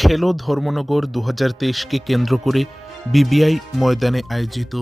খেলো ধর্মনগর দু হাজার তেইশকে কেন্দ্র করে বিবিআই ময়দানে আয়োজিত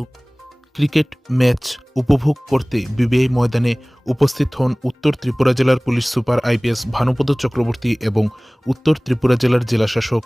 ক্রিকেট ম্যাচ উপভোগ করতে বিবিআই ময়দানে উপস্থিত হন উত্তর ত্রিপুরা জেলার police super IPS Bhanupada Chakraborty এবং উত্তর ত্রিপুরা জেলার জেলাশাসক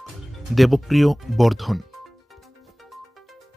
দেবপ্রিয় বর্ধন।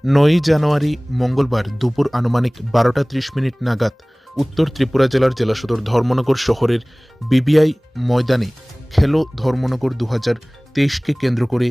নয়ই জানুয়ারি মঙ্গলবার দুপুর আনুমানিক বারোটা ত্রিশ মিনিট নাগাদ উত্তর ত্রিপুরা জেলার জেলা সদর ধর্মনগর শহরের বিবিআই ময়দানে খেলো ধর্মনগর দু হাজার তেইশকে কেন্দ্র করে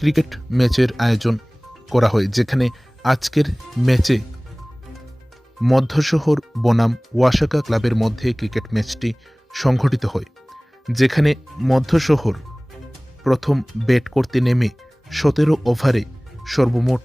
ক্রিকেট ম্যাচের আয়োজন করা হয়, যেখানে আজকের ম্যাচে মধ্যশহর বনাম ওয়াসাকা ক্লাবের মধ্যে ক্রিকেট ম্যাচটি সংঘটিত হয়, যেখানে মধ্যশহর প্রথম ব্যাট করতে নেমে সতেরো ওভারে সর্বমোট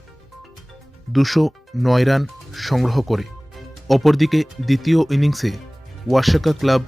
দুশো নয় রান সংগ্রহ করে। অপরদিকে দ্বিতীয় ইনিংসে ওয়াসাকা ক্লাব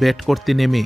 ব্যাট করতে নেমে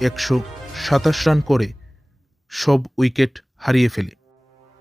একশো সাতাশ রান করে সব উইকেট হারিয়ে ফেলে।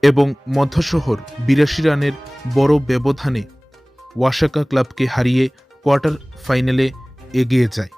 এবং মধ্যশহর বিরাশি রানের বড় ব্যবধানে ওয়াসাকা ক্লাবকে হারিয়ে কোয়ার্টার ফাইনালে এগিয়ে যায়।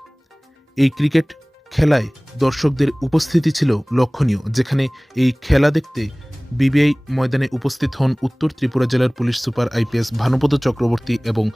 এই ক্রিকেট খেলায় দর্শকদের উপস্থিতি ছিল লক্ষণীয়, যেখানে এই খেলা দেখতে বিবিআই ময়দানে উপস্থিত হন উত্তর ত্রিপুরা জেলার police super IPS Bhanupada Chakraborty এবং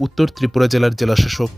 উত্তর ত্রিপুরা জেলার জেলাশাসক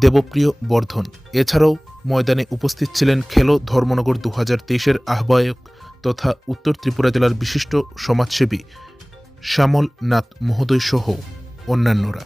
দেবপ্রিয় বর্ধন। এছাড়াও ময়দানে উপস্থিত ছিলেন খেলো ধর্মনগর দু হাজার তেইশের আহ্বায়ক তথা উত্তর ত্রিপুরা জেলার বিশিষ্ট সমাজসেবী শ্যামল নাথ মহোদয় সহ অন্যান্যরা।